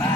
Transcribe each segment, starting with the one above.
ป้า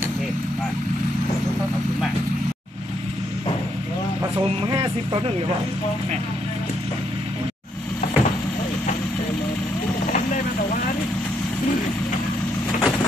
โอเคไปขอบคุณมากผสมห้าสิบต่อหนึ่งอยู่ป่ะแม่ได้มาแต่ว่านี่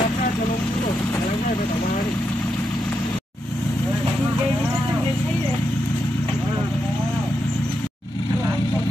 ราคาจะลงทุนแล้วได้มาแต่ว่านี่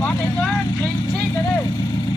có đến đó thì xí cho đi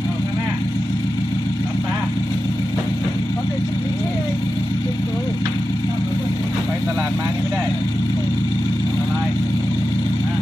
เอาข้างหน้าหลับตา có thể xí xí đi đi rồi ไปตลาดมานี่ไม่ได้อะไรอะ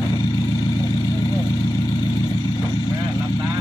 แม่หลับตา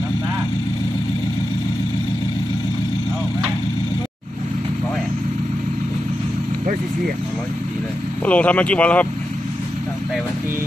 หลับตา เอาแม่ร้อยอะร้อยซีซีอะร้อยดีเลยลงทำมากี่วันแล้วครับ ตั้งแต่วันที่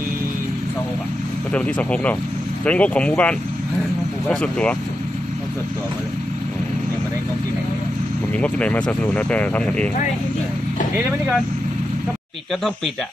สองอะตั้งแต่วันที่สองหกเนาะใช้งบของหมู่บ้านงบส่วนตัวงบส่วนตัวมาเลยยัง ไม่ได้งบที่ไหนเลยผมมีงบที่ไหนมาสนับสนุนนะแต่ทำกันเองเดี๋ยวไม่ได้ก่อนถ้าปิดก็ต้องปิดอะ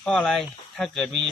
เพราะอะไรถ้าเกิดมี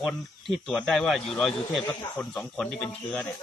คนที่ตรวจได้ว่าอยู่รอยสุเทพก็คนสองคนที่เป็นเชื้อเนี่ย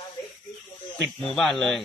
ปิดหมู่บ้านเลย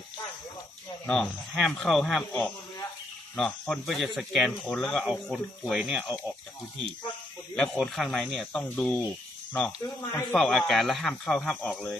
เนาะห้ามเข้าห้ามออกเนาะคนก็จะสแกนคนแล้วก็เอาคนป่วยเนี่ยเอาออกจากพื้นที่ แล้วคนข้างในเนี่ยต้องดูเนาะต้องเฝ้าอาการแล้วห้ามเข้าห้ามออกเลย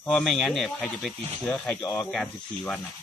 เพราะว่าไม่งั้นเนี่ยใครจะไปติดเชื้อใครจะออกอาการ 14 วันอะ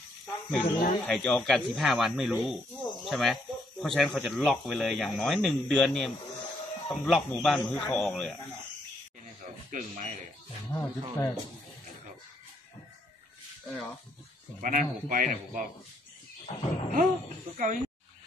ไม่รู้ใครจะออกอาการ15วันไม่รู้ ใช่ไหมเพราะฉะนั้นเขาจะล็อกไว้เลยอย่างน้อยหนึ่งเดือนเนี่ย ต้องล็อกหมู่บ้านเพื่อเขาออกเลยอะเกิ่งไม้เลยห้าสิบแปดวันนั้นผมไปเนี่ยผมบอกเอ้าตัวเก่ายัง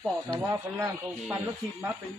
บอกแต่ว่าฝรั่งเขาปั่นรถถีบมาเป็น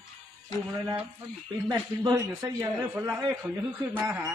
กลุ่มเลยนะมันปีนแบนปีนเบอร์อยู่ซะยังเลยฝรั่งเอ้ยเขายังขึ้นมาหา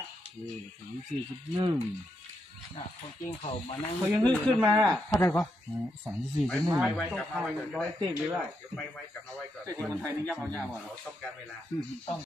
สามสี่สิบหนึ่ง เขาจริงเขามานั่งเขายังขึ้นมาเท่าไหร่ก็สามสี่สิบหนึ่งต้องทำร้อยเต็มเลยว่าไปไว้กับเอาไว้ก่อนแต่ที่คนไทยนี่ยับเอายากกว่าเราต้องการเวลาสี่สิบสอง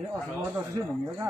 นี่ออกมาตอนขึ้นอย่างนี้ก็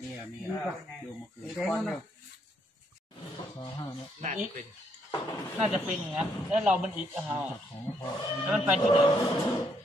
เนี่ยมีนี่ก็โยมมาคืนแดงนะสองห้าเนี่ย น่าจะเป็นน่าจะเป็นอย่างนั้นแล้วเรามันอีกอะฮะของพอแล้วมันไปที่เดิมที่เราสังเกตสังเกตเนี่